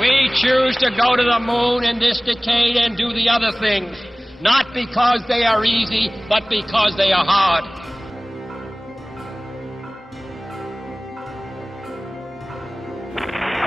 We choose to go to the moon in this decade and do the other things, not because they are easy, but because they are hard.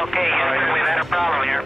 Okay, Houston, we've had a problem here.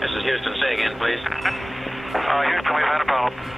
This is Houston. Say again, please. Uh, Houston, we've had a problem.